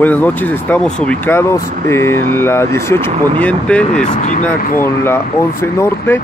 Buenas noches, estamos ubicados en la 18 Poniente, esquina con la 11 Norte,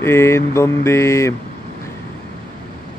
en donde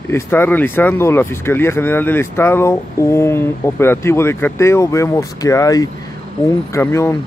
está realizando la Fiscalía General del Estado un operativo de cateo. Vemos que hay un camión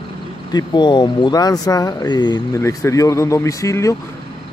tipo mudanza en el exterior de un domicilio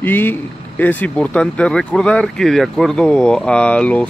y es importante recordar que de acuerdo a los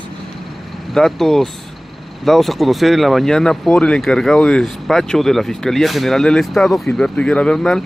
datos dados a conocer en la mañana por el encargado de despacho de la Fiscalía General del Estado, Gilberto Higuera Bernal,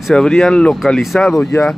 se habrían localizado ya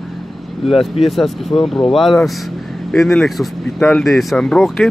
las piezas que fueron robadas en el ex hospital de San Roque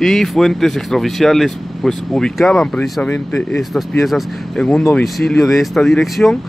y fuentes extraoficiales pues ubicaban precisamente estas piezas en un domicilio de esta dirección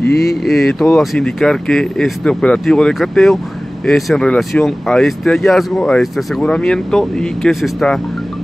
y eh, todo hace indicar que este operativo de cateo es en relación a este hallazgo, a este aseguramiento y que se está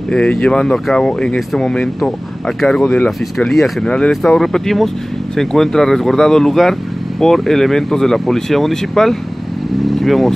eh, llevando a cabo en este momento a cargo de la Fiscalía General del Estado. Repetimos, se encuentra resguardado el lugar por elementos de la Policía Municipal. Aquí vemos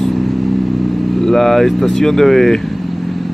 la estación de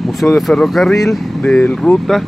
Museo de Ferrocarril del Ruta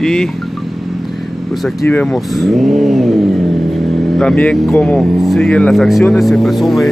y pues aquí vemos también cómo siguen las acciones, se presume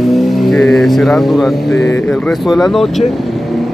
que serán durante el resto de la noche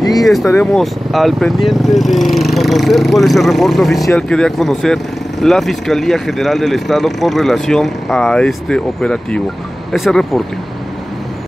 y estaremos al pendiente de conocer cuál es el reporte oficial que dé a conocer la Fiscalía General del Estado con relación a este operativo. Ese reporte.